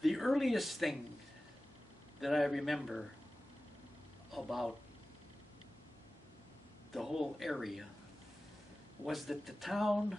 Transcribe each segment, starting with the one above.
The earliest thing that I remember about the whole area was that the town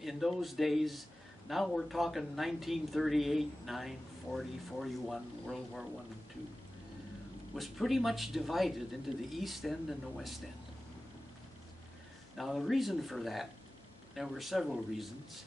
in those days, now we're talking 1938, 9, 40, 41, World War One and Two, was pretty much divided into the East End and the West End. Now the reason for that, there were several reasons.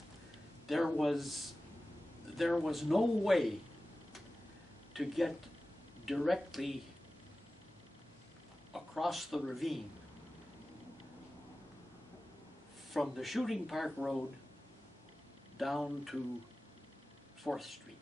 There was there was no way to get directly across the ravine from the Shooting Park Road down to Fourth Street.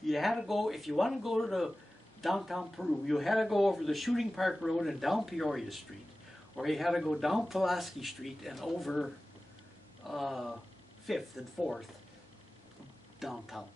You had to go, if you want to go to the downtown Peru, you had to go over the Shooting Park Road and down Peoria Street. Or you had to go down Pulaski Street and over uh, Fifth and Fourth downtown.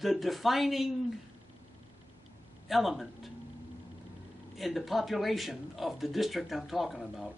The defining element in the population of the district I'm talking about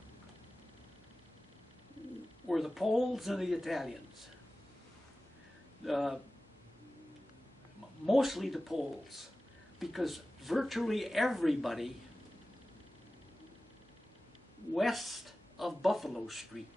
were the Poles and the Italians. Uh, mostly the Poles, because virtually everybody west of Buffalo Street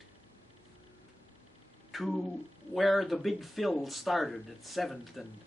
to where the big fill started at Seventh and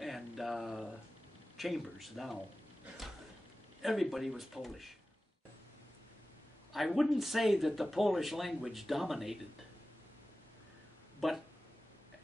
and uh, Chambers now. Everybody was Polish. I wouldn't say that the Polish language dominated, but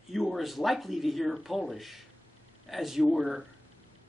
you were as likely to hear Polish as you were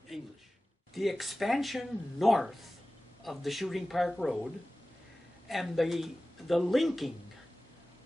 English. The expansion north of the Shooting Park Road and the, the linking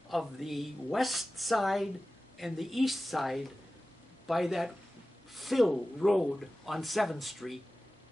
of the west side and the east side by that fill road on 7th Street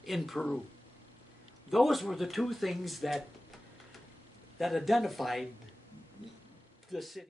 in Peru. Those were the two things that that identified the city.